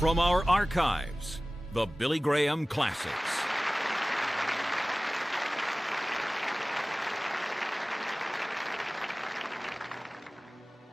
From our archives, the Billy Graham Classics.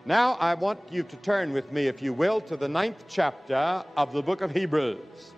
Now, I want you to turn with me, if you will, to the ninth chapter of the book of Hebrews.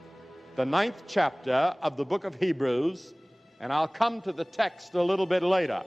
The ninth chapter of the book of Hebrews, and I'll come to the text a little bit later.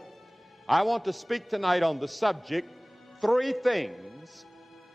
I want to speak tonight on the subject three things,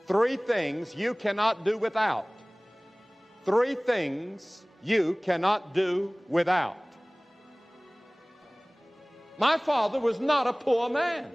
three things you cannot do without. Three things you cannot do without. My father was not a poor man.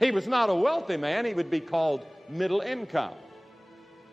He was not a wealthy man. He would be called middle income.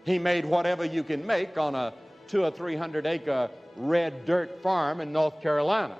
He made whatever you can make on a two or three hundred acre red dirt farm in North Carolina.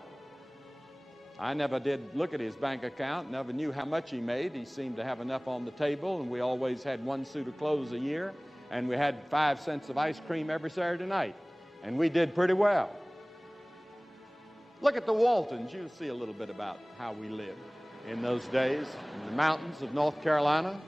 I never did look at his bank account, never knew how much he made. He seemed to have enough on the table, and we always had one suit of clothes a year, and we had five cents of ice cream every Saturday night, and we did pretty well. Look at the Waltons. You'll see a little bit about how we lived in those days in the mountains of North Carolina.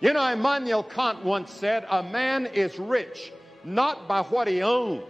You know, Immanuel Kant once said, A man is rich not by what he owns,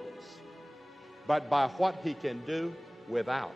but by what he can do without.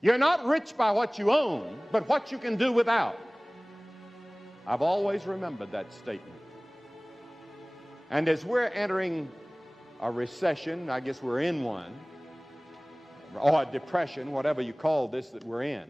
You're not rich by what you own, but what you can do without. I've always remembered that statement. And as we're entering a recession, I guess we're in one, or a depression, whatever you call this that we're in,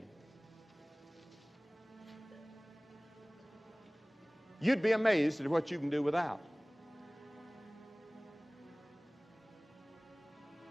you'd be amazed at what you can do without.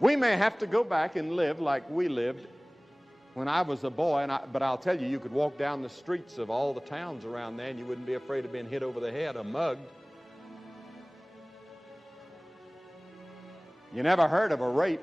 We may have to go back and live like we lived when I was a boy, I, but I'll tell you, you could walk down the streets of all the towns around there and you wouldn't be afraid of being hit over the head or mugged. You never heard of a rape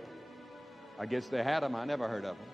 I guess they had them. I never heard of them.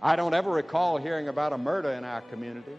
I don't ever recall hearing about a murder in our community.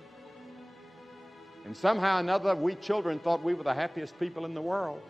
And somehow or another, we children thought we were the happiest people in the world.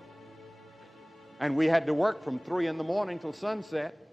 And we had to work from 3 in the morning till sunset.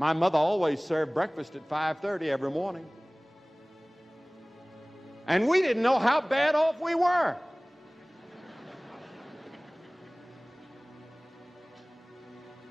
My mother always served breakfast at 5:30 every morning. And we didn't know how bad off we were.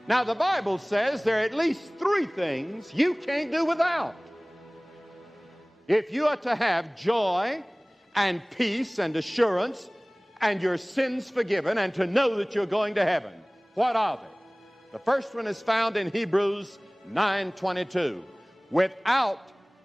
Now, the Bible says there are at least three things you can't do without. If you are to have joy and peace and assurance and your sins forgiven and to know that you're going to heaven, what are they? The first one is found in Hebrews 9:22. Without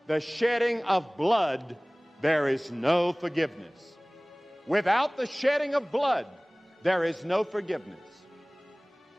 the shedding of blood, there is no forgiveness. Without the shedding of blood, there is no forgiveness.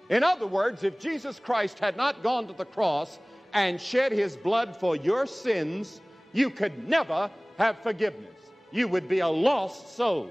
In other words, if Jesus Christ had not gone to the cross and shed his blood for your sins, you could never have forgiveness. You would be a lost soul.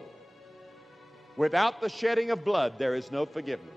Without the shedding of blood, there is no forgiveness.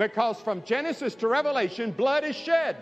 Because from Genesis to Revelation, blood is shed.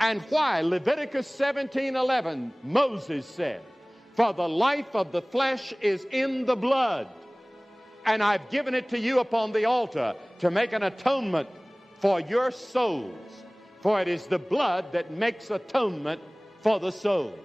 And why? Leviticus 17 11, Moses said, For the life of the flesh is in the blood and I've given it to you upon the altar to make an atonement for your souls. For it is the blood that makes atonement for the soul.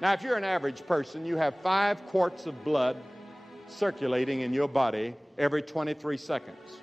Now, if you're an average person, you have five quarts of blood circulating in your body every 23 seconds.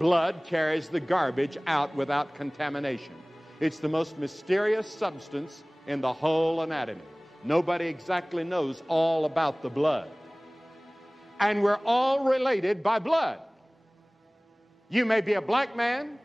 Blood carries the garbage out without contamination. It's the most mysterious substance in the whole anatomy. Nobody exactly knows all about the blood and we're all related by blood. You may be a black man,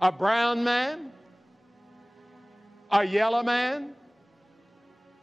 a brown man, a yellow man.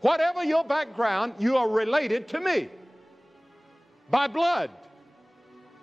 Whatever your background, you are related to me by blood.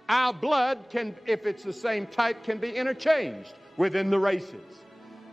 Our blood can, if it's the same type, can be interchanged within the races.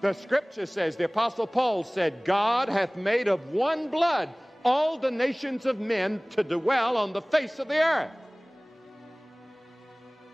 The scripture says, the Apostle Paul said, God hath made of one blood all the nations of men to dwell on the face of the earth.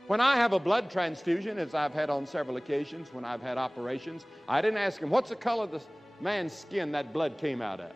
When I have a blood transfusion, as I've had on several occasions when I've had operations, I didn't ask him, What's the color of the man's skin that blood came out of?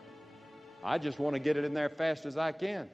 I just want to get it in there fast as I can.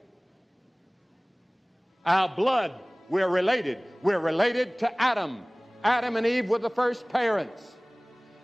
Our blood, we're related. We're related to Adam. Adam and Eve were the first parents.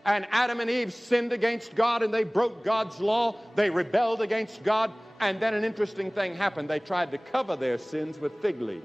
And Adam and Eve sinned against God and they broke God's law. They rebelled against God. And then an interesting thing happened. They tried to cover their sins with fig leaves.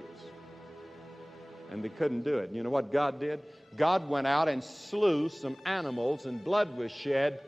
And they couldn't do it. You know what God did? God went out and slew some animals and blood was shed.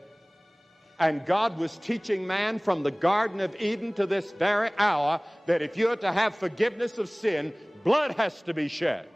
And God was teaching man from the Garden of Eden to this very hour that if you're to have forgiveness of sin, blood has to be shed.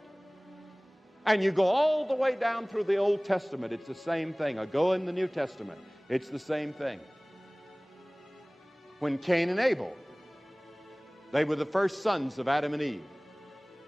And you go all the way down through the Old Testament, it's the same thing. I go in the New Testament, it's the same thing. When Cain and Abel, they were the first sons of Adam and Eve.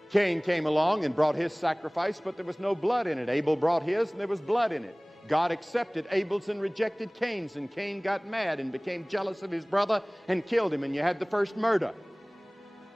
Cain came along and brought his sacrifice, but there was no blood in it. Abel brought his, and there was blood in it. God accepted Abel's and rejected Cain's, and Cain got mad and became jealous of his brother and killed him, and you had the first murder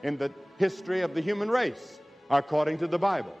in the history of the human race, according to the Bible.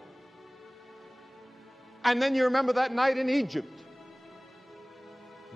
And then you remember that night in Egypt.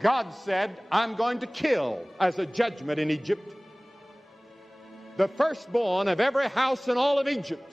God said, I'm going to kill as a judgment in Egypt the firstborn of every house in all of Egypt.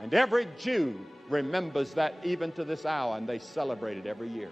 And every Jew remembers that even to this hour, and they celebrate it every year.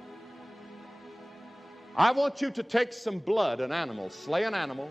I want you to take some blood, an animal, slay an animal,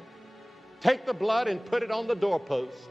take the blood and put it on the doorpost.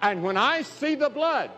And when I see the blood,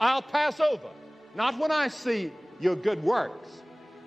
I'll pass over. Not when I see your good works,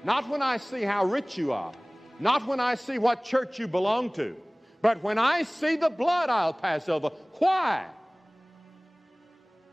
not when I see how rich you are, not when I see what church you belong to, but when I see the blood, I'll pass over. Why?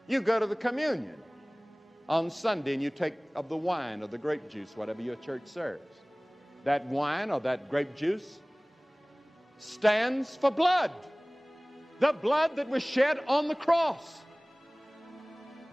You go to the communion on Sunday and you take of the wine or the grape juice, whatever your church serves. That wine or that grape juice stands for blood. The blood that was shed on the cross.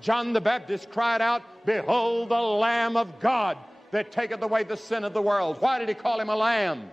John the Baptist cried out, Behold the Lamb of God that taketh away the sin of the world. Why did he call him a lamb?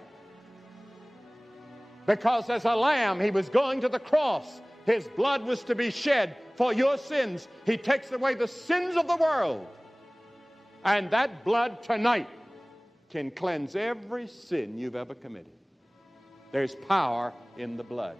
Because as a lamb, he was going to the cross. His blood was to be shed for your sins. He takes away the sins of the world. And that blood tonight can cleanse every sin you've ever committed. There's power in the blood.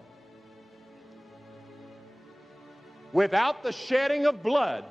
Without the shedding of blood,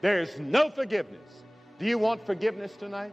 there's no forgiveness. Do you want forgiveness tonight?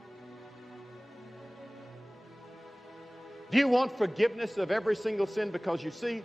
Do you want forgiveness of every single sin? Because you see,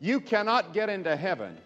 you cannot get into heaven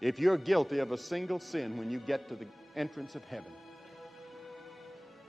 if you're guilty of a single sin when you get to the entrance of heaven.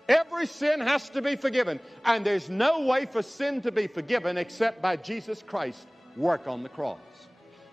Every sin has to be forgiven, and there's no way for sin to be forgiven except by Jesus Christ's work on the cross.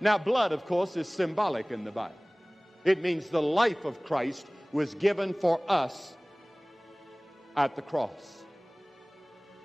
Now, blood, of course, is symbolic in the Bible. It means the life of Christ was given for us at the cross.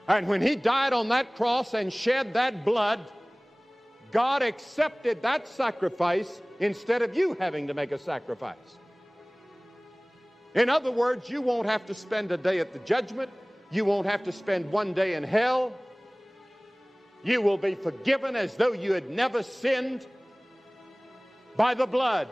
And when he died on that cross and shed that blood, God accepted that sacrifice instead of you having to make a sacrifice. In other words, you won't have to spend a day at the judgment. You won't have to spend one day in hell. You will be forgiven as though you had never sinned by the blood.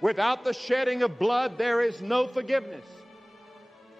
Without the shedding of blood, there is no forgiveness.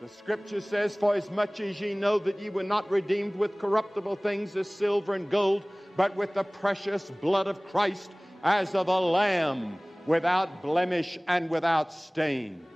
The scripture says, For as much as ye know that ye were not redeemed with corruptible things as silver and gold, but with the precious blood of Christ as of a lamb, without blemish and without stain.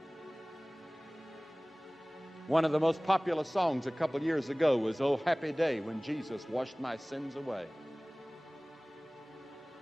One of the most popular songs a couple years ago was Oh Happy Day when Jesus washed my sins away.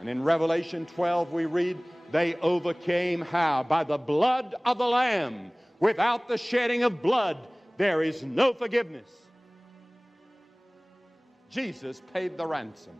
And in Revelation 12, we read, They overcame how? By the blood of the Lamb Without the shedding of blood, there is no forgiveness. Jesus paid the ransom.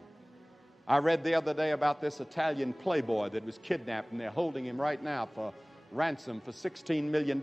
I read the other day about this Italian playboy that was kidnapped, and they're holding him right now for ransom for $16 million.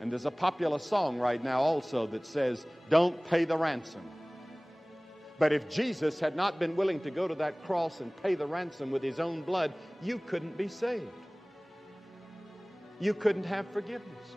And there's a popular song right now also that says, Don't pay the ransom. But if Jesus had not been willing to go to that cross and pay the ransom with his own blood, you couldn't be saved you couldn't have forgiveness.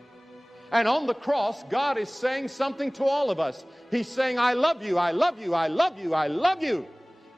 And on the cross, God is saying something to all of us. He's saying, I love you, I love you, I love you, I love you.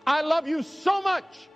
I love you so much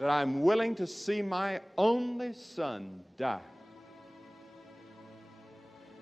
that I'm willing to see my only son die.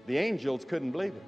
The angels couldn't believe it.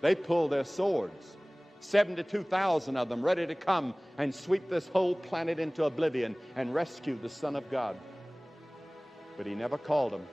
They pulled their swords, 72,000 of them, ready to come and sweep this whole planet into oblivion and rescue the Son of God. But he never called them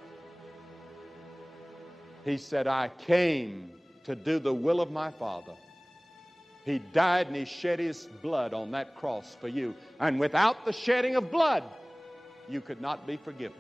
He said, I came to do the will of my Father. He died and he shed his blood on that cross for you. And without the shedding of blood, you could not be forgiven.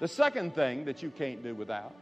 The second thing that you can't do without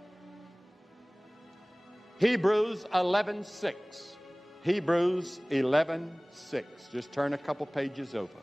Hebrews 11:6. Hebrews 11:6. Just turn a couple pages over.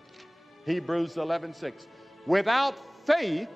Hebrews 11:6. Without faith,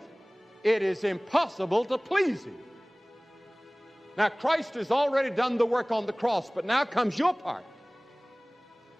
it is impossible to please him. Now, Christ has already done the work on the cross, but now comes your part.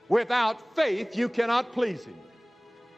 Without faith, you cannot please Him.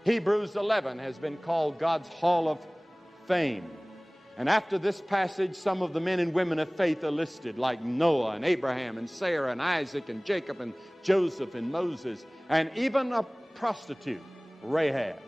Hebrews 11 has been called God's Hall of Fame. And after this passage, some of the men and women of faith are listed, like Noah and Abraham and Sarah and Isaac and Jacob and Joseph and Moses, and even a prostitute, Rahab,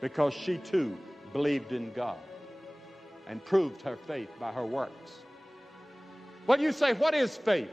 because she too believed in God and proved her faith by her works. Well, you say, what is faith?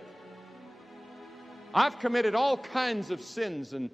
I've committed all kinds of sins, and,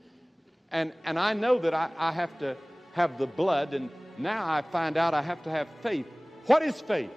and, and I know that I, I have to have the blood, and now I find out I have to have faith. What is faith?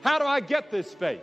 How do I get this faith?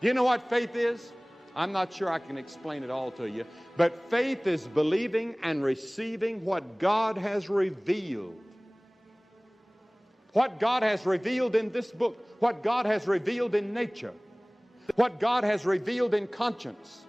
Do you know what faith is? I'm not sure I can explain it all to you, but faith is believing and receiving what God has revealed. What God has revealed in this book, what God has revealed in nature what God has revealed in conscience.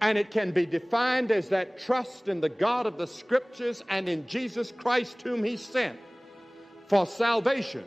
And it can be defined as that trust in the God of the Scriptures and in Jesus Christ, whom He sent for salvation.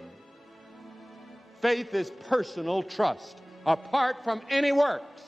Faith is personal trust, apart from any works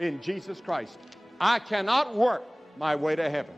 in Jesus Christ. I cannot work my way to heaven.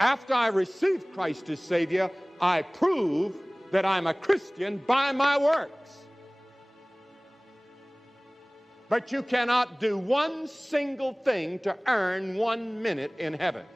After I receive Christ as Savior, I prove that I'm a Christian by my works. But you cannot do one single thing to earn one minute in heaven.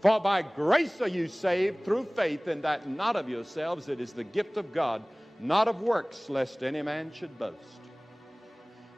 For by grace are you saved through faith, and that not of yourselves, it is the gift of God, not of works, lest any man should boast.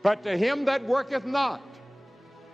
But to him that worketh not,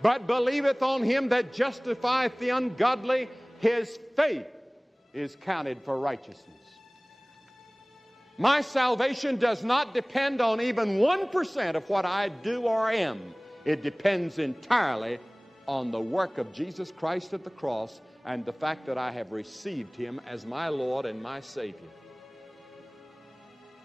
but believeth on him that justifieth the ungodly, his faith is counted for righteousness. My salvation does not depend on even 1% of what I do or am. It depends entirely on the work of Jesus Christ at the cross and the fact that I have received him as my Lord and my Savior.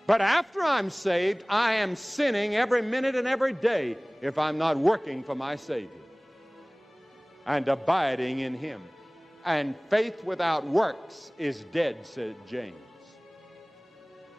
But after I'm saved, I am sinning every minute and every day if I'm not working for my Savior and abiding in him. And faith without works is dead, said James.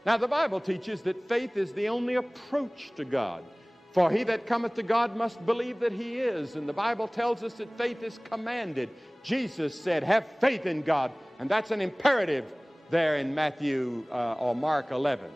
Now, the Bible teaches that faith is the only approach to God. For he that cometh to God must believe that he is. And the Bible tells us that faith is commanded. Jesus said, Have faith in God. And that's an imperative there in Matthew uh, or Mark 11.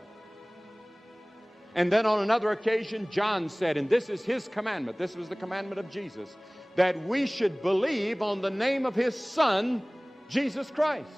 And then on another occasion, John said, and this is his commandment, this was the commandment of Jesus, that we should believe on the name of his Son, Jesus Christ.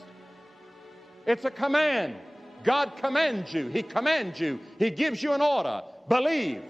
It's a command. God commands you. He commands you. He gives you an order. Believe,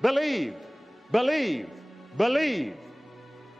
believe, believe, believe.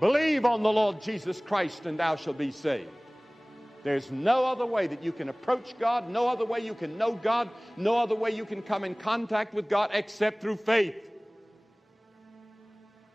Believe on the Lord Jesus Christ and thou shalt be saved. There's no other way that you can approach God, no other way you can know God, no other way you can come in contact with God except through faith.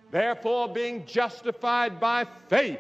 Therefore, being justified by faith,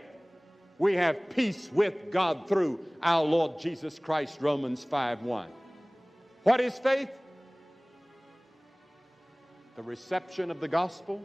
we have peace with God through our Lord Jesus Christ, Romans 5 1. What is faith? The reception of the gospel,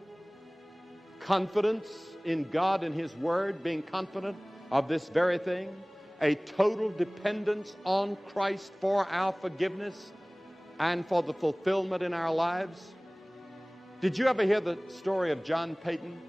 confidence in God and His Word, being confident of this very thing, a total dependence on Christ for our forgiveness and for the fulfillment in our lives. Did you ever hear the story of John Paton,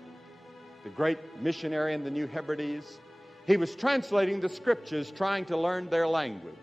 the great missionary in the New Hebrides? He was translating the scriptures trying to learn their language.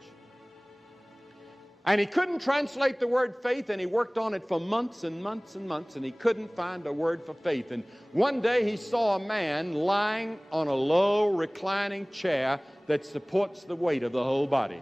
And he couldn't translate the word faith, and he worked on it for months and months and months, and he couldn't find a word for faith. And one day he saw a man lying on a low reclining chair that supports the weight of the whole body.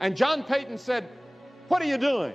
And John Paton said, What are you doing?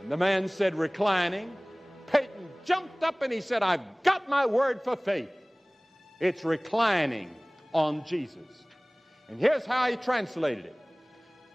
And the man said, Reclining. Paton jumped up and he said, I've got my word for faith. It's reclining on Jesus. And here's how he translated it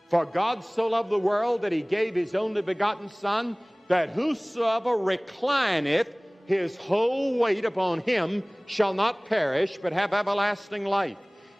For God so loved the world that he gave his only begotten Son, that whosoever reclineth his whole weight upon him shall not perish, but have everlasting life.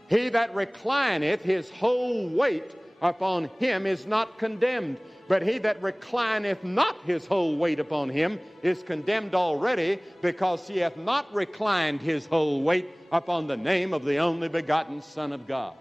He that reclineth his whole weight upon him is not condemned, but he that reclineth not his whole weight upon him is condemned already, because he hath not reclined his whole weight upon the name of the only begotten Son of God.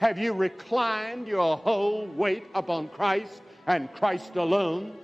Have you reclined your whole weight upon Christ and Christ alone?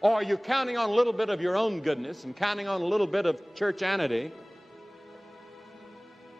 Or are you counting on a little bit of your own goodness and counting on a little bit of churchianity?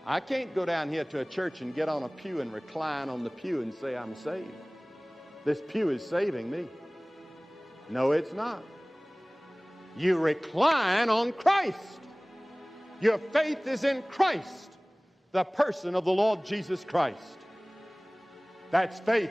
I can't go down here to a church and get on a pew and recline on the pew and say, I'm saved. This pew is saving me. No, it's not. You recline on Christ. Your faith is in Christ the person of the Lord Jesus Christ. That's faith.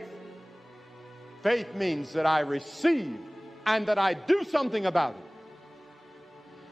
Faith means that I receive and that I do something about it.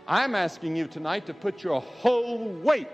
I'm asking you tonight to put your whole weight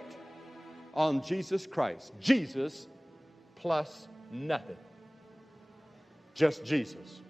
on Jesus Christ. Jesus plus nothing. Just Jesus.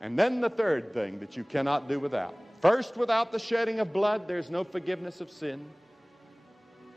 And then the third thing that you cannot do without First, without the shedding of blood, there's no forgiveness of sin.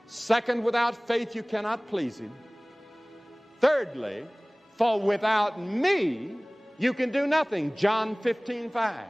Second, without faith, you cannot please Him. Thirdly, for without me, you can do nothing. John 15, 5.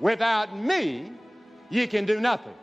Without me, ye can do nothing.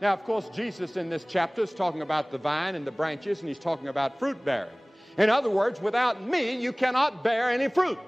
Now, of course, Jesus in this chapter is talking about the vine and the branches, and he's talking about fruit bearing. In other words, without me, you cannot bear any fruit.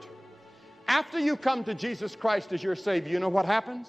After you come to Jesus Christ as your Savior, you know what happens?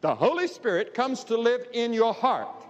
The Holy Spirit comes to live in your heart.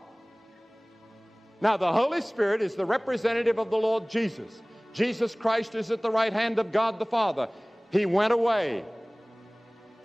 Now, the Holy Spirit is the representative of the Lord Jesus. Jesus Christ is at the right hand of God the Father. He went away.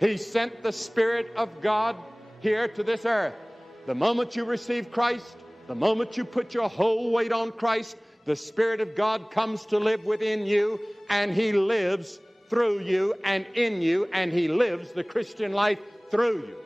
He sent the Spirit of God here to this earth. The moment you receive Christ, the moment you put your whole weight on Christ, the Spirit of God comes to live within you, and He lives through you and in you, and He lives the Christian life through you.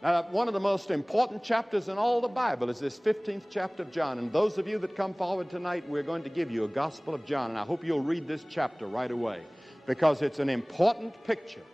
Now, one of the most important chapters in all the Bible is this 15th chapter of John. And those of you that come forward tonight, we're going to give you a Gospel of John. And I hope you'll read this chapter right away because it's an important picture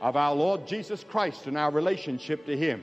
of our Lord Jesus Christ and our relationship to Him.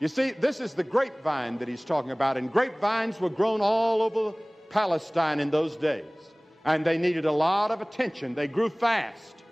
You see, this is the grapevine that he's talking about, and grapevines were grown all over Palestine in those days and they needed a lot of attention. They grew fast.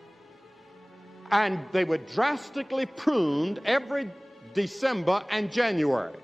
And they were drastically pruned every December and January.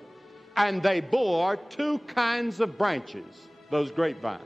And they bore two kinds of branches, those grapevines.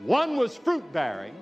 One was fruit bearing,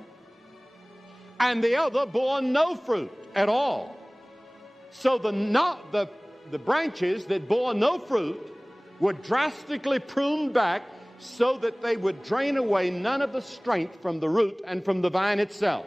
and the other bore no fruit at all. So the, not, the, the branches that bore no fruit were drastically pruned back so that they would drain away none of the strength from the root and from the vine itself.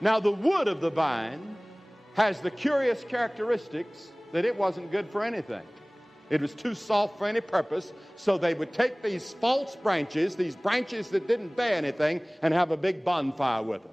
Now, the wood of the vine has the curious characteristics that it wasn't good for anything. It was too soft for any purpose, so they would take these false branches, these branches that didn't bear anything, and have a big bonfire with them.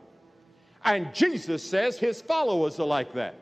And Jesus says his followers are like that.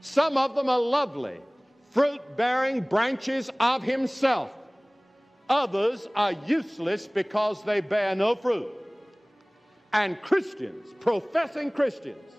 Some of them are lovely, fruit bearing branches of himself. Others are useless because they bear no fruit. And Christians, professing Christians,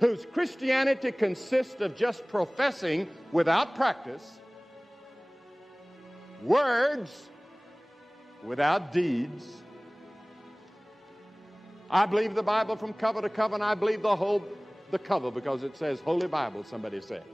whose Christianity consists of just professing without practice, words without deeds. I believe the Bible from cover to cover, and I believe the whole the cover because it says Holy Bible, somebody said.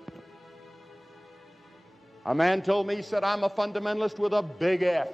A man told me, he said, I'm a fundamentalist with a big F.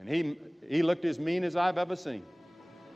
And he, he looked as mean as I've ever seen.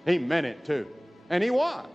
He meant it too. And he was.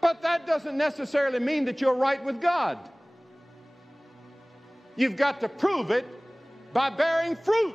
But that doesn't necessarily mean that you're right with God. You've got to prove it by bearing fruit.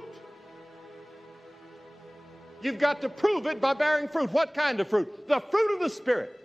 You've got to prove it by bearing fruit. What kind of fruit? The fruit of the Spirit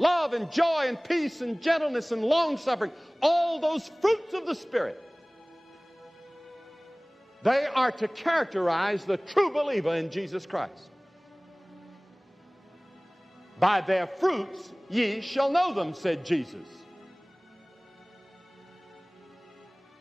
love and joy and peace and gentleness and long suffering, all those fruits of the Spirit. They are to characterize the true believer in Jesus Christ. By their fruits ye shall know them, said Jesus.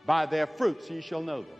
By their fruits ye shall know them.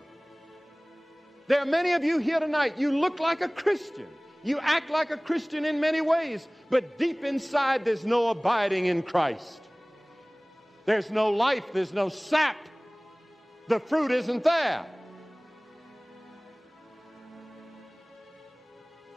There are many of you here tonight, you look like a Christian. You act like a Christian in many ways, but deep inside there's no abiding in Christ. There's no life, there's no sap. The fruit isn't there.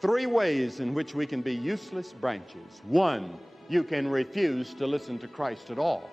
Three ways in which we can be useless branches. One, you can refuse to listen to Christ at all.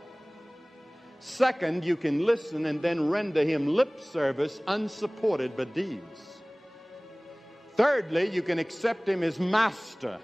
Second, you can listen and then render him lip service unsupported by deeds. Thirdly, you can accept him as master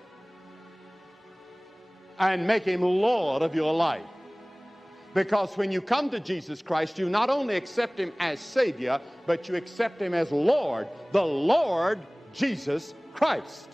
and make him Lord of your life. Because when you come to Jesus Christ, you not only accept him as Savior, but you accept him as Lord, the Lord Jesus Christ.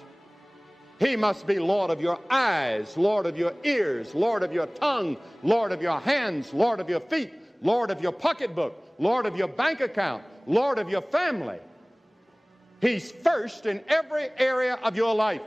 He must be Lord of your eyes, Lord of your ears, Lord of your tongue, Lord of your hands, Lord of your feet, Lord of your pocketbook, Lord of your bank account, Lord of your family. He's first in every area of your life.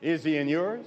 Is he in yours?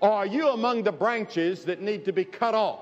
Or are you among the branches that need to be cut off?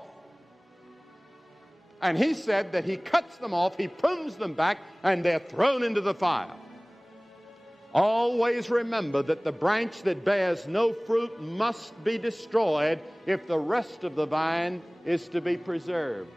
And he said that he cuts them off, he prunes them back, and they're thrown into the fire. Always remember that the branch that bears no fruit must be destroyed if the rest of the vine is to be preserved.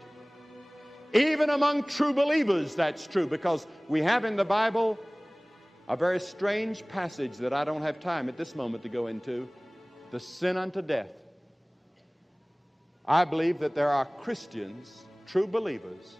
Even among true believers, that's true because we have in the Bible a very strange passage that I don't have time at this moment to go into the sin unto death. I believe that there are Christians, true believers,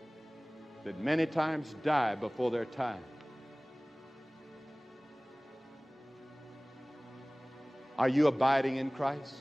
that many times die before their time. Are you abiding in Christ?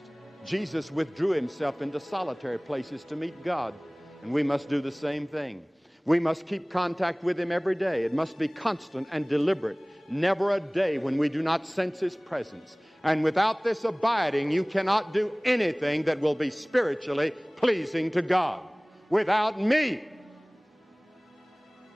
Jesus withdrew himself into solitary places to meet God, and we must do the same thing. We must keep contact with him every day. It must be constant and deliberate. Never a day when we do not sense his presence. And without this abiding, you cannot do anything that will be spiritually pleasing to God. Without me,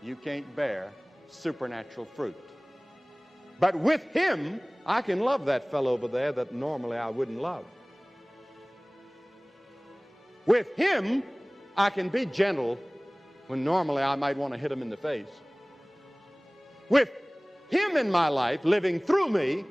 you can't bear supernatural fruit. But with him, I can love that fellow over there that normally I wouldn't love. With him, I can be gentle when normally I might want to hit him in the face. With him in my life, living through me,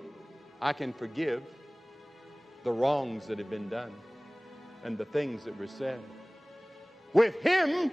I can forgive the wrongs that have been done and the things that were said. With him,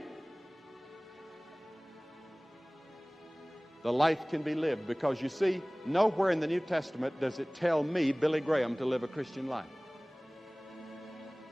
the life can be lived because you see, nowhere in the New Testament does it tell me, Billy Graham, to live a Christian life.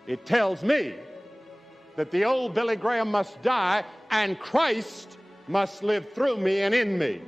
It tells me that the old Billy Graham must die and Christ must live through me and in me.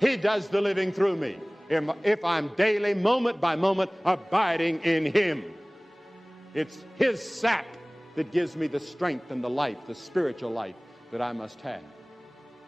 He does the living through me if I'm daily, moment by moment, abiding in Him. It's His sap that gives me the strength and the life, the spiritual life that I must have.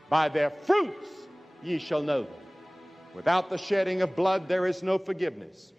By their fruits ye shall know them. Without the shedding of blood, there is no forgiveness.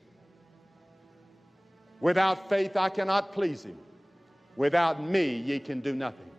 Without faith, I cannot please him. Without me, ye can do nothing.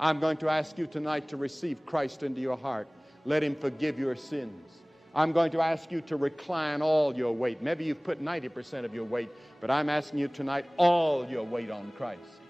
I'm going to ask you tonight to receive Christ into your heart. Let him forgive your sins. I'm going to ask you to recline all your weight. Maybe you've put 90% of your weight, but I'm asking you tonight all your weight on Christ.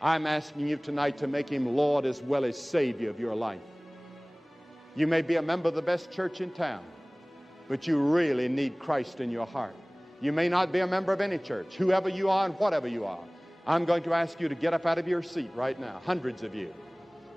I'm asking you tonight to make him Lord as well as Savior of your life. You may be a member of the best church in town, but you really need Christ in your heart. You may not be a member of any church, whoever you are and whatever you are. I'm going to ask you to get up out of your seat right now, hundreds of you.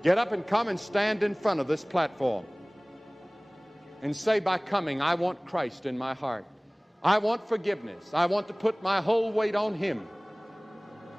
Get up and come and stand in front of this platform and say, by coming, I want Christ in my heart. I want forgiveness. I want to put my whole weight on Him.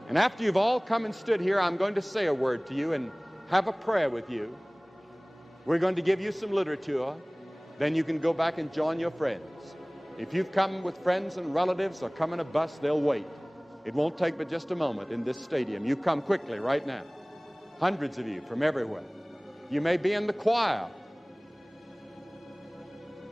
And after you've all come and stood here, I'm going to say a word to you and have a prayer with you. We're going to give you some literature. Then you can go back and join your friends. If you've come with friends and relatives or come in a bus, they'll wait. It won't take but just a moment in this stadium. You come quickly right now. Hundreds of you from everywhere. You may be in the choir.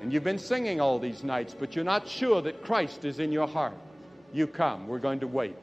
And you've been singing all these nights, but you're not sure that Christ is in your heart. You come. We're going to wait.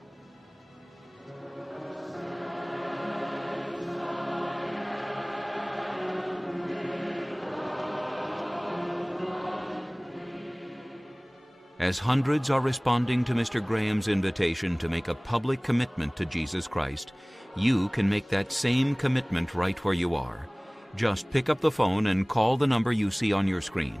As hundreds are responding to Mr. Graham's invitation to make a public commitment to Jesus Christ, you can make that same commitment right where you are. Just pick up the phone and call the number you see on your screen.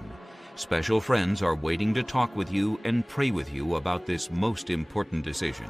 Special friends are waiting to talk with you and pray with you about this most important decision.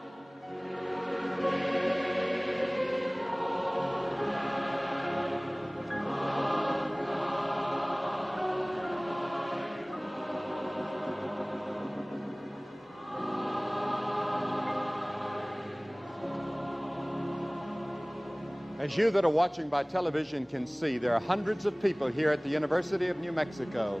You that are watching by television can see, there are hundreds of people here at the University of New Mexico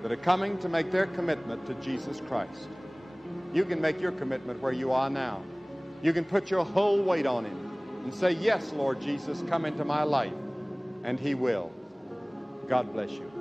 that are coming to make their commitment to Jesus Christ. You can make your commitment where you are now. You can put your whole weight on Him and say, Yes, Lord Jesus, come into my life. And He will. God bless you.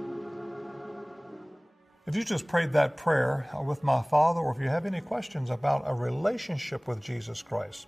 If you just prayed that prayer uh, with my Father, or if you have any questions about a relationship with Jesus Christ,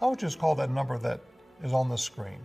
I would just call that number that is on the screen.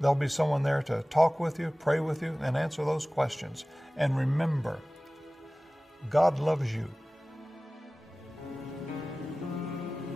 There'll be someone there to talk with you, pray with you, and answer those questions. And remember, God loves you.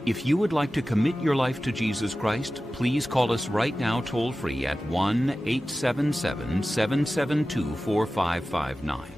If you would like to commit your life to Jesus Christ, please call us right now toll free at 1 877 772 4559.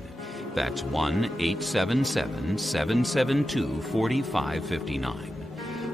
That's 1 877 772 4559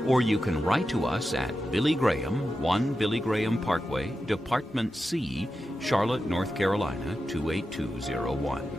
or you can write to us at Billy Graham, 1 Billy Graham Parkway, Department C, Charlotte, North Carolina 28201.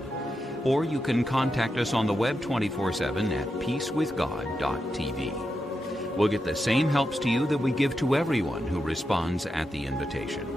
Or you can contact us on the web 24 7 at peacewithgod.tv. We'll get the same helps to you that we give to everyone who responds at the invitation.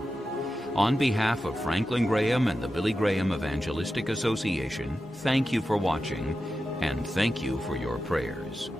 On behalf of Franklin Graham and the Billy Graham Evangelistic Association, thank you for watching and thank you for your prayers.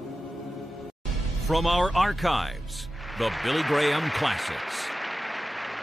From our archives, the Billy Graham Classics.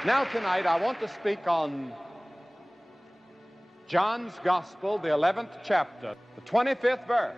Now, tonight, I want to speak on John's Gospel, the 11th chapter, the 25th verse.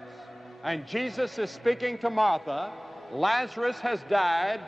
And Jesus is speaking to Martha. Lazarus has died,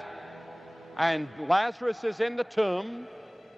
and Lazarus is in the tomb,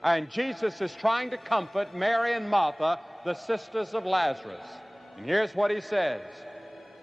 and Jesus is trying to comfort Mary and Martha, the sisters of Lazarus. And here's what he says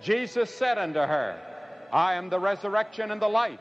Jesus said unto her, I am the resurrection and the life.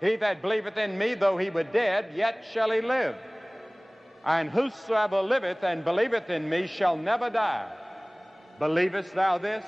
He that believeth in me, though he were dead, yet shall he live. And whosoever liveth and believeth in me shall never die. Believest thou this?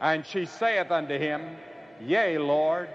And she saith unto him, Yea, Lord,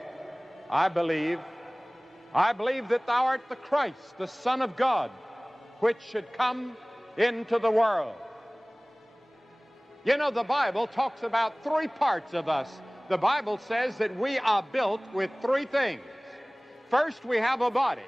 I believe. I believe that thou art the Christ, the Son of God, which should come into the world. You know, the Bible talks about three parts of us the Bible says that we are built with three things. First, we have a body.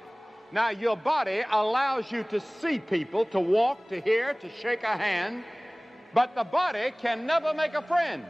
Now, your body allows you to see people, to walk, to hear, to shake a hand, but the body can never make a friend.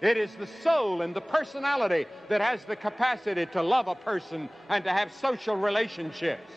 It is the soul and the personality that has the capacity to love a person and to have social relationships.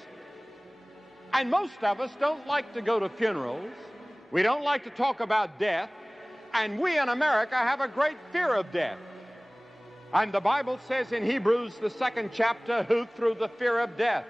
And most of us don't like to go to funerals. We don't like to talk about death. And we in America have a great fear of death. And the Bible says in Hebrews, the second chapter, who through the fear of death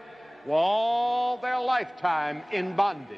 were all their lifetime in bondage.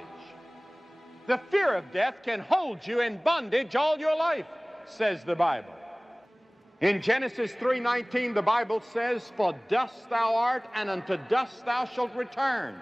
The fear of death can hold you in bondage all your life, says the Bible. In Genesis 3:19 the Bible says, "For dust thou art, and unto dust thou shalt return."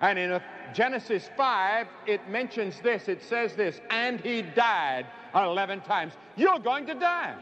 And in Genesis 5 it mentions this. It says this, "And he died 11 times. You're going to die.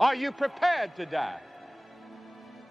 Are you prepared to die?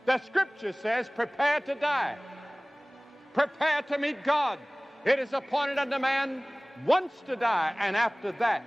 The scripture says, prepare to die. Prepare to meet God. It is appointed unto man once to die, and after that,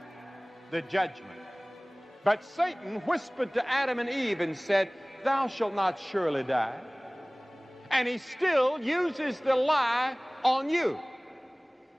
the judgment. But Satan whispered to Adam and Eve and said, Thou shalt not surely die. And he still uses the lie on you.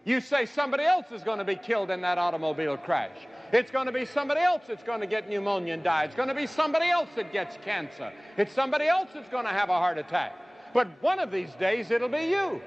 You say somebody else is going to be killed in that automobile crash. It's going to be somebody else that's going to get pneumonia and die. It's going to be somebody else that gets cancer. It's somebody else that's going to have a heart attack. But one of these days, it'll be you.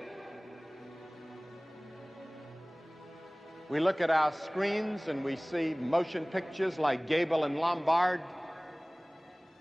We look at our screens and we see motion pictures like Gable and Lombard,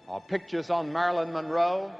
or pictures on Marilyn Monroe,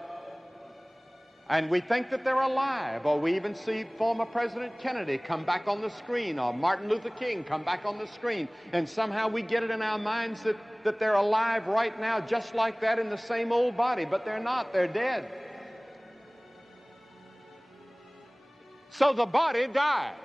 And we think that they're alive, or we even see former President Kennedy come back on the screen, or Martin Luther King come back on the screen, and somehow we get it in our minds that, that they're alive right now, just like that in the same old body, but they're not, they're dead. So the body dies.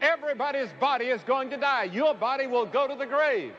Everybody's body is going to die. Your body will go to the grave.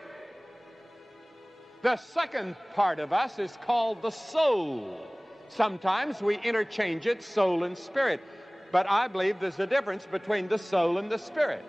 The second part of us is called the soul. Sometimes we interchange it, soul and spirit. But I believe there's a difference between the soul and the spirit.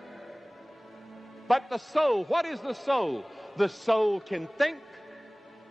But the soul, what is the soul? The soul can think,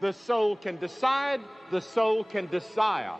the soul can decide, the soul can desire.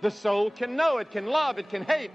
The soul can know, it can love, it can hate,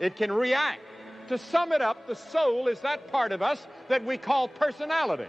it can react. To sum it up, the soul is that part of us that we call personality.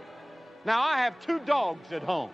Now, I have two dogs at home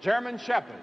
German Shepherds,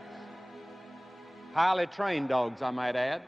highly trained dogs, I might add.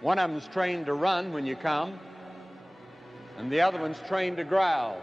One of them's trained to run when you come, and the other one's trained to growl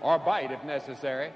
or bite if necessary.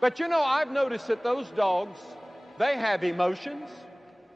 But you know, I've noticed that those dogs, they have emotions.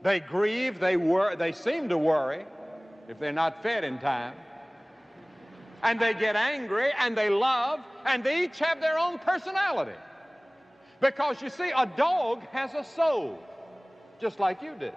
They grieve, they worry, they seem to worry if they're not fed in time. And they get angry and they love and they each have their own personality. Because you see, a dog has a soul, just like you did.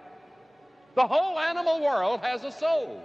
The whole animal world has a soul.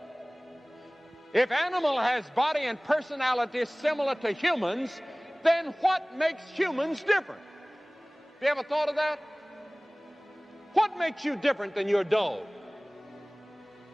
If animal has body and personality similar to humans, then what makes humans different? Have you ever thought of that? What makes you different than your dog?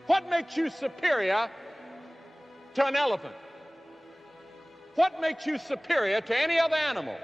What makes you superior to an elephant? What makes you superior to any other animal?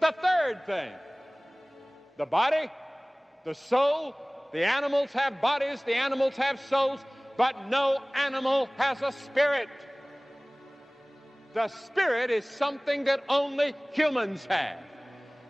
The third thing the body, the soul. The animals have bodies, the animals have souls, but no animal has a spirit. The spirit is something that only humans have.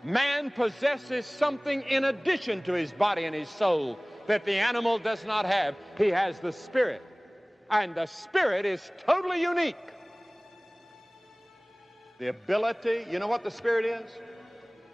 Man possesses something in addition to his body and his soul that the animal does not have. He has the Spirit. And the Spirit is totally unique. The ability, you know what the Spirit is?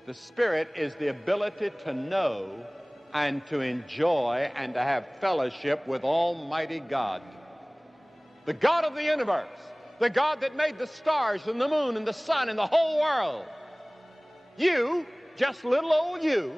The Spirit is the ability to know and to enjoy and to have fellowship with Almighty God. The God of the universe, the God that made the stars and the moon and the sun and the whole world. You, just little old you,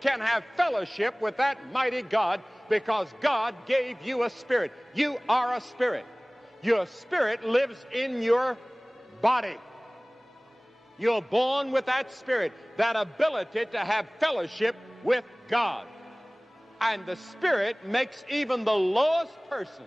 can have fellowship with that mighty God because God gave you a spirit. You are a spirit. Your spirit lives in your body. You're born with that spirit, that ability to have fellowship with God. And the spirit makes even the lowest person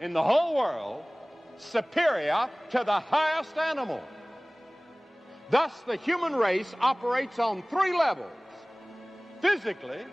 in the whole world superior to the highest animal. Thus, the human race operates on three levels physically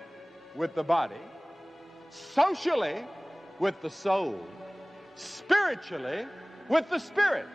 with the body, socially with the soul, spiritually with the spirit.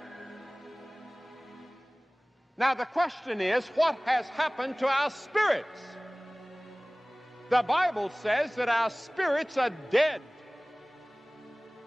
Now, the question is what has happened to our spirits? The Bible says that our spirits are dead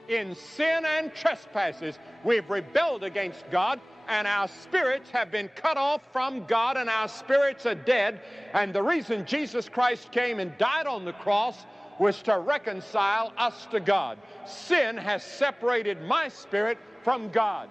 in sin and trespasses. We've rebelled against God and our spirits have been cut off from God and our spirits are dead. And the reason Jesus Christ came and died on the cross was to reconcile us to God. Sin has separated my spirit from God.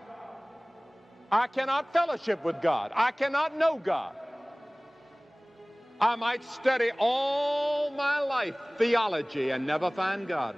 I cannot fellowship with God. I cannot know God. I might study all my life theology and never find God.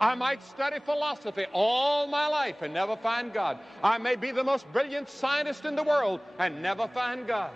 I might study philosophy all my life and never find God. I may be the most brilliant scientist in the world and never find God.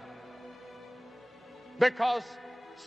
Because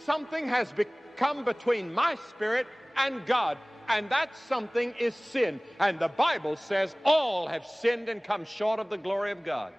something has become between my spirit and God, and that something is sin. And the Bible says all have sinned and come short of the glory of God.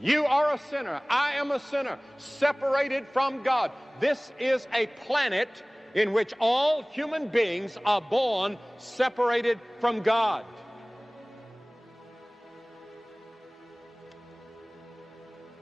You are a sinner. I am a sinner, separated from God. This is a planet in which all human beings are born separated from God.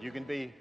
You can be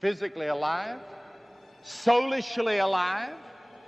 physically alive, soulishly alive,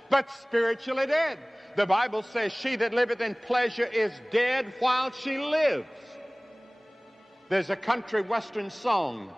but spiritually dead. The Bible says, She that liveth in pleasure is dead while she lives. There's a country western song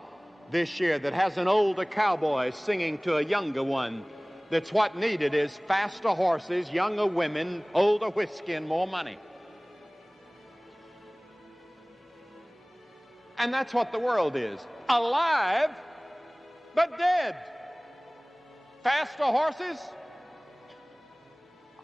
this year that has an older cowboy singing to a younger one that's what needed is faster horses, younger women, older whiskey, and more money. And that's what the world is alive, but dead. Faster horses,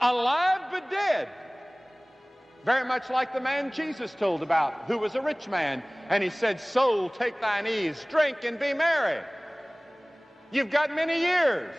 alive, but dead. Very much like the man Jesus told about, who was a rich man. And he said, Soul, take thine ease, drink and be merry. You've got many years.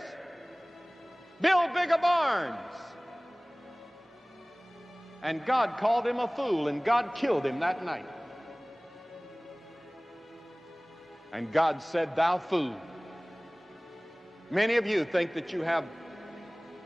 Build bigger barns. And God called him a fool, and God killed him that night. And God said, Thou fool. Many of you think that you have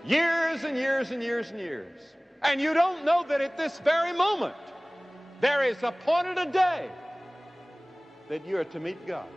years and years and years and years. And you don't know that at this very moment there is appointed a day that you are to meet God.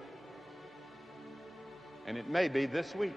And it may be this week.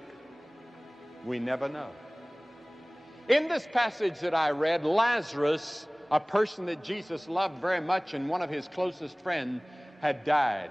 We never know. In this passage that I read, Lazarus, a person that Jesus loved very much and one of his closest friends, had died.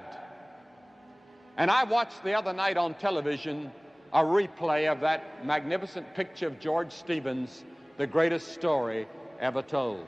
And I watched the other night on television a replay of that magnificent picture of George Stevens, the greatest story ever told.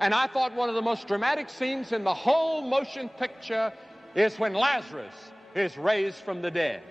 And I thought one of the most dramatic scenes in the whole motion picture is when Lazarus is raised from the dead.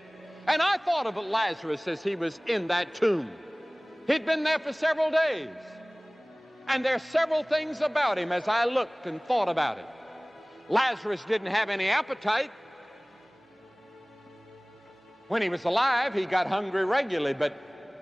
And I thought of Lazarus as he was in that tomb. He'd been there for several days. And there's several things about him as I looked and thought about it. Lazarus didn't have any appetite. When he was alive, he got hungry regularly, but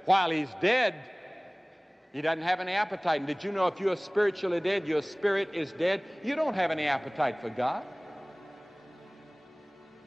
while he's dead, he doesn't have any appetite. And did you know if you're spiritually dead, your spirit is dead? You don't have any appetite for God.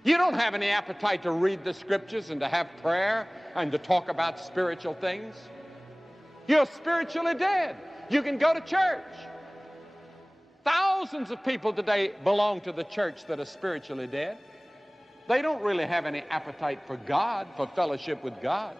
You don't have any appetite to read the scriptures and to have prayer and to talk about spiritual things. You're spiritually dead. You can go to church. Thousands of people today belong to the church that are spiritually dead. They don't really have any appetite for God, for fellowship with God.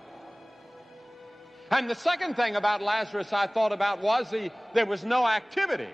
And the second thing about Lazarus I thought about was he, there was no activity.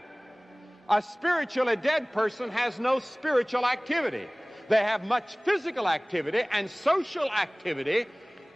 A spiritually dead person has no spiritual activity. They have much physical activity and social activity,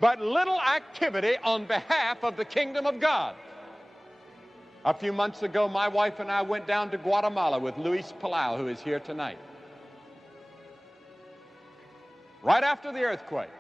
but little activity on behalf of the kingdom of God. A few months ago, my wife and I went down to Guatemala with Luis Palau, who is here tonight. Right after the earthquake.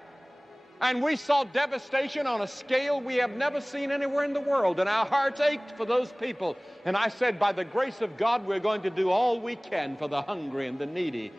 And we saw devastation on a scale we have never seen anywhere in the world. And our hearts ached for those people. And I said, by the grace of God, we're going to do all we can for the hungry and the needy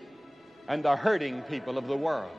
and the hurting people of the world,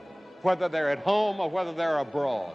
whether they're at home or whether they're abroad.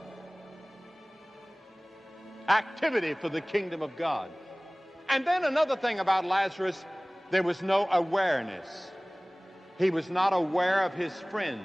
Activity for the kingdom of God. And then another thing about Lazarus, there was no awareness. He was not aware of his friends.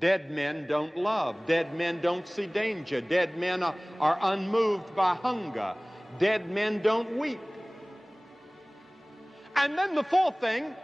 Dead men don't love. Dead men don't see danger. Dead men are, are unmoved by hunger. Dead men don't weep. And then the fourth thing,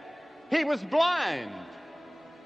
he was blind.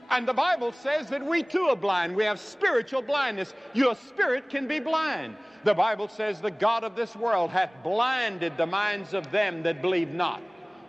And the Bible says that we too are blind. We have spiritual blindness. Your spirit can be blind. The Bible says the God of this world hath blinded the minds of them that believe not.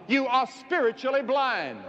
You are spiritually blind.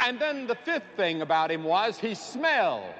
And then the fifth thing about him was he smelled.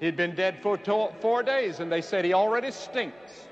He'd been dead for four days, and they said he already stinks.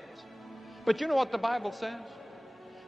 But you know what the Bible says?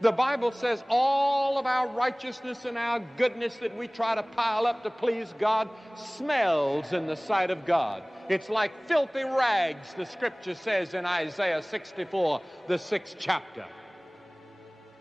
The Bible says all of our righteousness and our goodness that we try to pile up to please God smells in the sight of God. It's like filthy rags, the scripture says in Isaiah 64, the sixth chapter.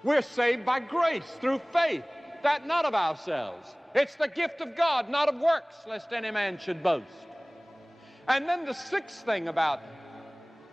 We're saved by grace through faith, that not of ourselves. It's the gift of God, not of works, lest any man should boast. And then the sixth thing about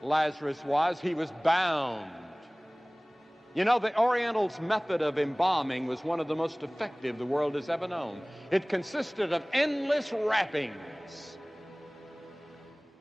Lazarus was he was bound. You know, the Oriental's method of embalming was one of the most effective the world has ever known. It consisted of endless wrappings.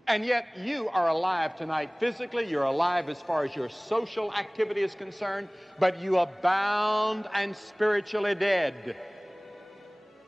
And yet, you are alive tonight physically, you're alive as far as your social activity is concerned, but you are bound and spiritually dead.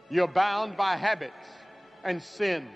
You're bound by habits and sin.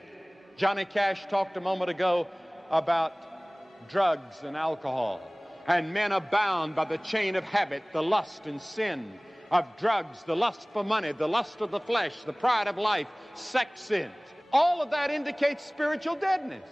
Johnny Cash talked a moment ago about drugs and alcohol and men are bound by the chain of habit, the lust and sin of drugs, the lust for money, the lust of the flesh, the pride of life, sex sins. All of that indicates spiritual deadness.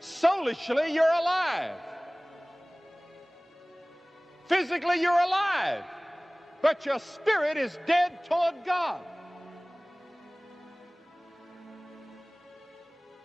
Soulishly, you're alive. Physically, you're alive, but your spirit is dead toward God.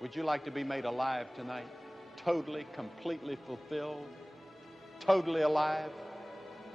Would you like to be made alive tonight? Totally, completely fulfilled, totally alive,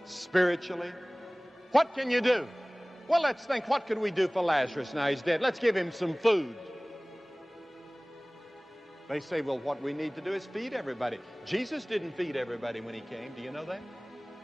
spiritually? What can you do? Well, let's think what could we do for Lazarus now he's dead? Let's give him some food. They say, well, what we need to do is feed everybody. Jesus didn't feed everybody when he came. Do you know that?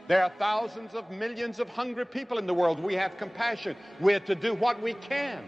There are thousands of millions of hungry people in the world. We have compassion. We're to do what we can.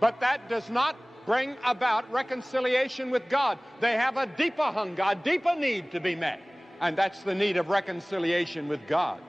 But that does not bring about reconciliation with God. They have a deeper hunger, a deeper need to be met. And that's the need of reconciliation with God.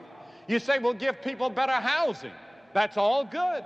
You say, well, give people better housing. That's all good.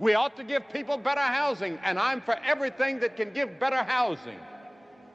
We ought to give people better housing, and I'm for everything that can give better housing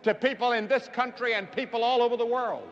to people in this country and people all over the world.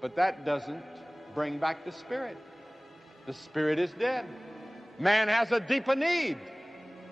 But that doesn't bring back the Spirit. The Spirit is dead. Man has a deeper need.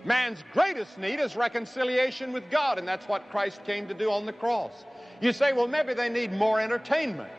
Man's greatest need is reconciliation with God, and that's what Christ came to do on the cross. You say, well, maybe they need more entertainment.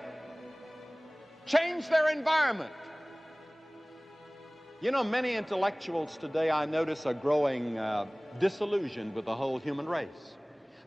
Change their environment. You know, many intellectuals today, I notice, are growing uh, disillusioned with the whole human race.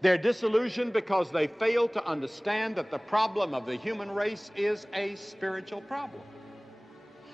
They're disillusioned because they fail to understand that the problem of the human race is a spiritual problem.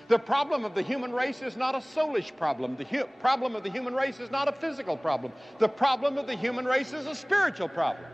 The problem of the human race is not a soulish problem. The problem of the human race is not a physical problem. The problem of the human race is a spiritual problem.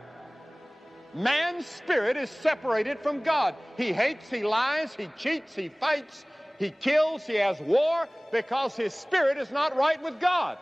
Man's spirit is separated from God. He hates, he lies, he cheats, he fights, he kills, he has war because his spirit is not right with God.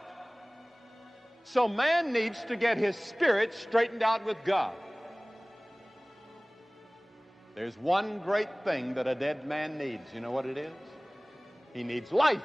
So man needs to get his spirit straightened out with God. There's one great thing that a dead man needs. You know what it is? He needs life.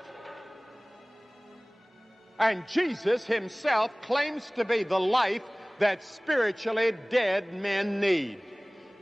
And Jesus himself claims to be the life that spiritually dead men need.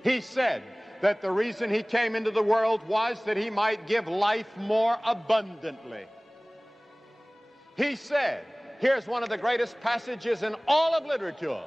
He said that the reason he came into the world was that he might give life more abundantly. He said, here's one of the greatest passages in all of literature.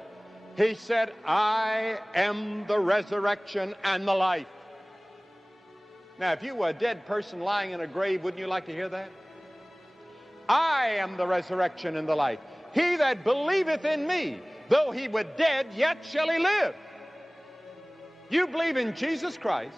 He said, I am the resurrection and the life. Now, if you were a dead person lying in a grave, wouldn't you like to hear that? I am the resurrection and the life. He that believeth in me, though he were dead, yet shall he live. You believe in Jesus Christ.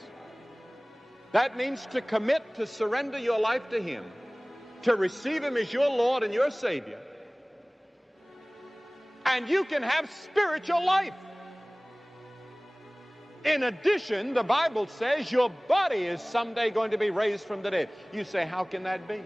That means to commit to surrender your life to him, to receive him as your Lord and your Savior. And you can have spiritual life. In addition, the Bible says your body is someday going to be raised from the dead. You say, How can that be?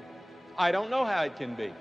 I don't know how it can be.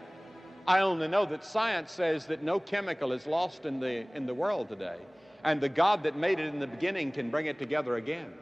I only know that science says that no chemical is lost in the, in the world today, and the God that made it in the beginning can bring it together again.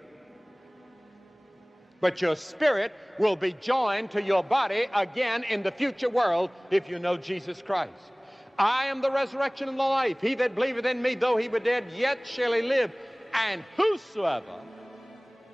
But your spirit will be joined to your body again in the future world if you know Jesus Christ. I am the resurrection and the life. He that believeth in me, though he were dead, yet shall he live. And whosoever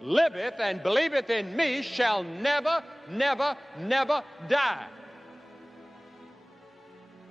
liveth and believeth in me shall never, never, never die.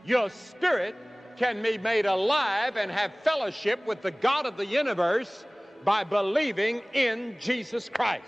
Your spirit can be made alive and have fellowship with the God of the universe by believing in Jesus Christ.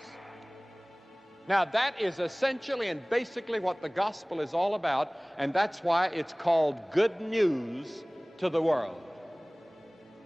Now, that is essentially and basically what the gospel is all about, and that's why it's called good news to the world.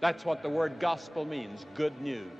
That's what the word gospel means good news.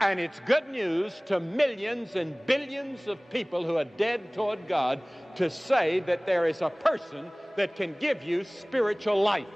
And it's good news to millions and billions of people who are dead toward God to say that there is a person that can give you spiritual life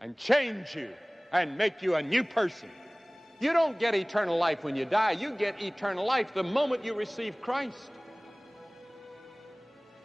and change you and make you a new person. You don't get eternal life when you die. You get eternal life the moment you receive Christ.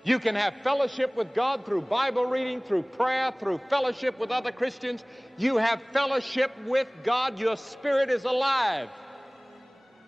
You can have fellowship with God through Bible reading, through prayer, through fellowship with other Christians. You have fellowship with God. Your spirit is alive.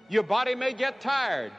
Your body may get tired.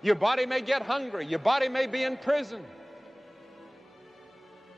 Your body may get hungry. Your body may be in prison.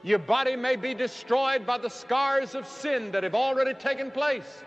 Your body may be destroyed by the scars of sin that have already taken place.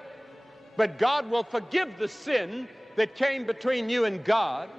But God will forgive the sin that came between you and God.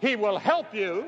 He will help you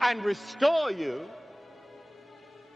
and restore you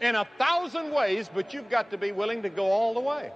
in a thousand ways, but you've got to be willing to go all the way.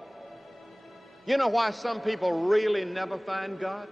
You know why some people really never find God?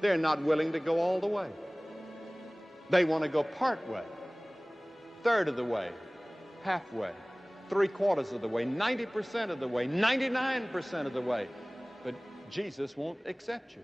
They're not willing to go all the way. They want to go part way, third of the way, halfway, three quarters of the way, 90% of the way, 99% of the way. But Jesus won't accept you.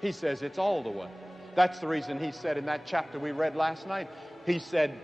He says it's all the way. That's the reason he said in that chapter we read last night, he said,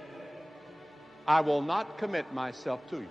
I will not commit myself to you.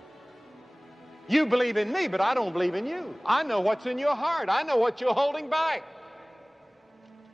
You believe in me, but I don't believe in you. I know what's in your heart. I know what you're holding back.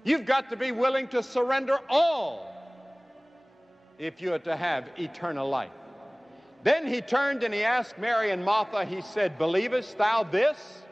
You've got to be willing to surrender all if you are to have eternal life. Then he turned and he asked Mary and Martha, he said, Believest thou this?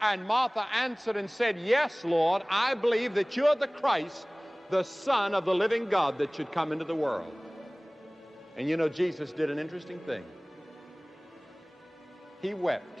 And Martha answered and said, Yes, Lord, I believe that you're the Christ, the Son of the living God that should come into the world. And you know, Jesus did an interesting thing. He wept.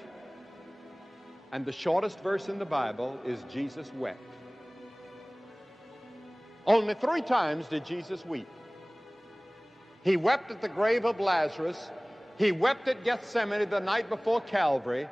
And the shortest verse in the Bible is Jesus wept. Only three times did Jesus weep. He wept at the grave of Lazarus. He wept at Gethsemane the night before Calvary.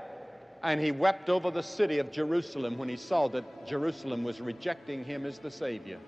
And he wept over the city of Jerusalem when he saw that Jerusalem was rejecting him as the Savior.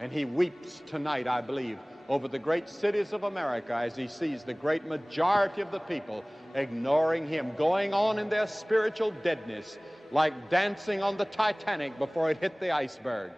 And he weeps tonight, I believe, over the great cities of America as he sees the great majority of the people ignoring him, going on in their spiritual deadness, like dancing on the Titanic before it hit the iceberg.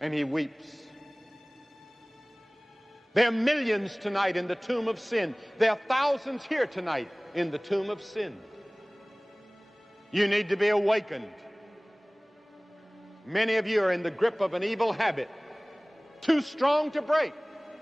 And he weeps. There are millions tonight in the tomb of sin. There are thousands here tonight in the tomb of sin. You need to be awakened. Many of you are in the grip of an evil habit too strong to break,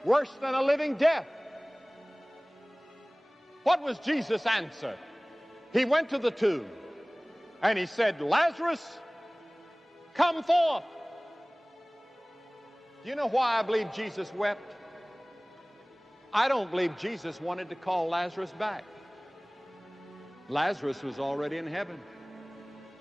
worse than a living death. What was Jesus' answer? He went to the tomb and he said, Lazarus, come forth. Do you know why I believe Jesus wept? I don't believe Jesus wanted to call Lazarus back. Lazarus was already in heaven.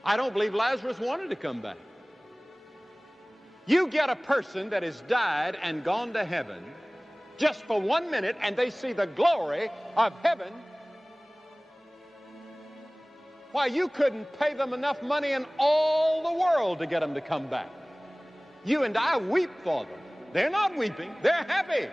I don't believe Lazarus wanted to come back. You get a person that has died and gone to heaven just for one minute and they see the glory of heaven. Why, you couldn't pay them enough money in all the world to get them to come back. You and I weep for them. They're not weeping, they're happy.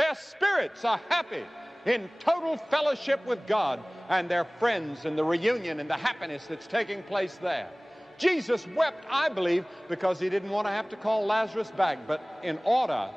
Their spirits are happy in total fellowship with God and their friends and the reunion and the happiness that's taking place there. Jesus wept, I believe, because he didn't want to have to call Lazarus back, but in order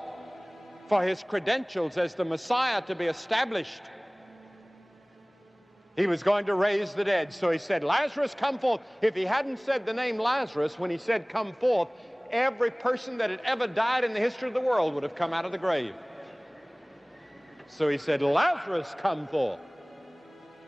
for his credentials as the Messiah to be established, he was going to raise the dead. So he said, Lazarus, come forth. If he hadn't said the name Lazarus when he said, come forth, every person that had ever died in the history of the world would have come out of the grave. So he said, Lazarus, come forth.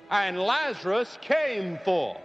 And Lazarus came forth.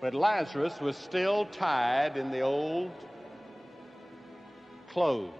But Lazarus was still tied in the old clothes.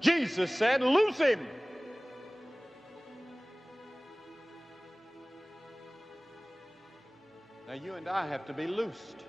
Jesus said, Loose him. Now, you and I have to be loosed.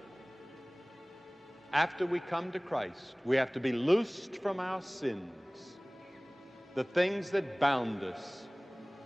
After we come to Christ, we have to be loosed from our sins, the things that bound us.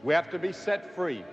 We have to be set free.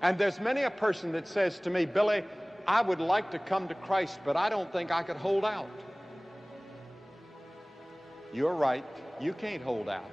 And there's many a person that says to me, Billy, I would like to come to Christ, but I don't think I could hold out. You're right. You can't hold out.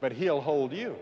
But He'll hold you.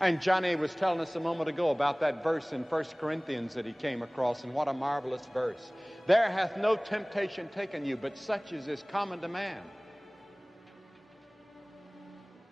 And Johnny was telling us a moment ago about that verse in 1 Corinthians that he came across, and what a marvelous verse. There hath no temptation taken you, but such as is common to man.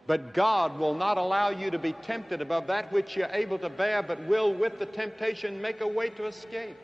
But God will not allow you to be tempted above that which you're able to bear, but will with the temptation make a way to escape.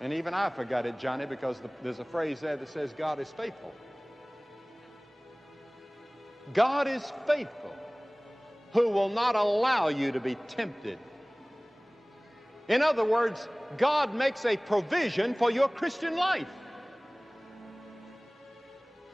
And even I forgot it, Johnny, because the, there's a phrase there that says God is faithful. God is faithful, who will not allow you to be tempted. In other words, God makes a provision for your Christian life.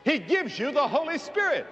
He gives you the Holy Spirit.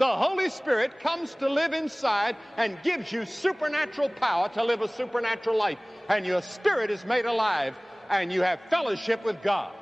The Holy Spirit comes to live inside and gives you supernatural power to live a supernatural life. And your spirit is made alive and you have fellowship with God.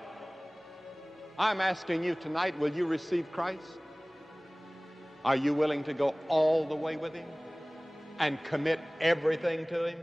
I'm asking you tonight will you receive Christ? Are you willing to go all the way with Him and commit everything to Him?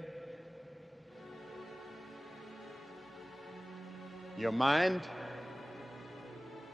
Your mind,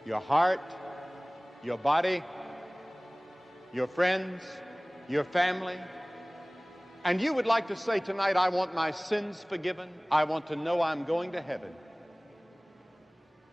your heart, your body, your friends, your family, and you would like to say tonight, I want my sins forgiven. I want to know I'm going to heaven.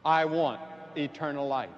I want eternal life.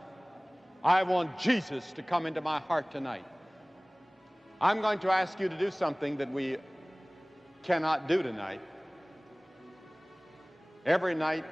I want Jesus to come into my heart tonight. I'm going to ask you to do something that we cannot do tonight. Every night,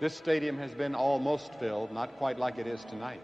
this stadium has been almost filled, not quite like it is tonight.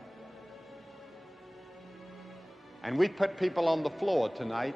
And we put people on the floor tonight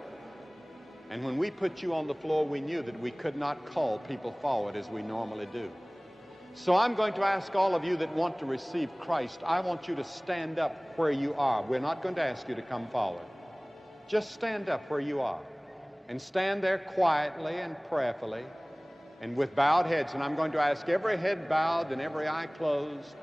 and when we put you on the floor, we knew that we could not call people forward as we normally do. So I'm going to ask all of you that want to receive Christ, I want you to stand up where you are. We're not going to ask you to come forward. Just stand up where you are and stand there quietly and prayerfully and with bowed heads. And I'm going to ask every head bowed and every eye closed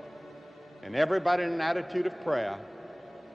and everybody in an attitude of prayer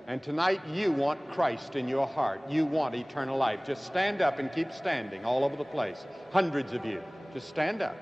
and tonight you want Christ in your heart. You want eternal life. Just stand up and keep standing all over the place. Hundreds of you. Just stand up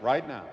right now.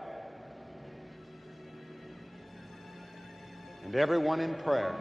And everyone in prayer.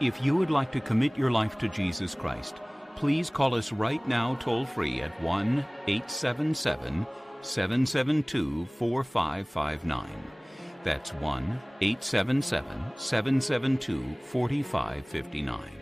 If you would like to commit your life to Jesus Christ, please call us right now toll free at 1 877 772 4559. That's 1 877 772 4559.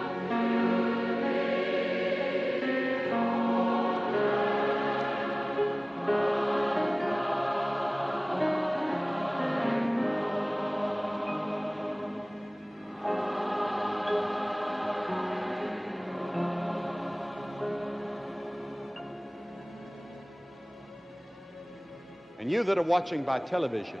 Watching by television,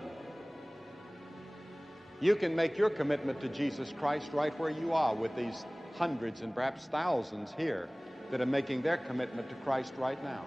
you can make your commitment to Jesus Christ right where you are with these hundreds and perhaps thousands here that are making their commitment to Christ right now.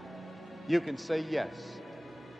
You can say yes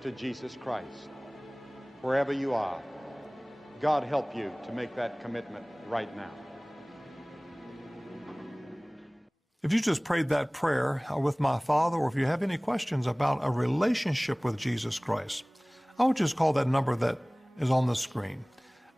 to Jesus Christ wherever you are. God help you to make that commitment right now. If you just prayed that prayer with my Father, or if you have any questions about a relationship with Jesus Christ, I would just call that number that is on the screen.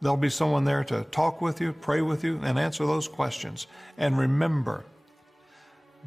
There'll be someone there to talk with you, pray with you, and answer those questions. And remember,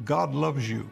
God loves you.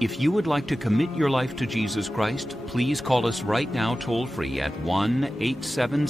If you would like to commit your life to Jesus Christ, please call us right now toll free at 1 877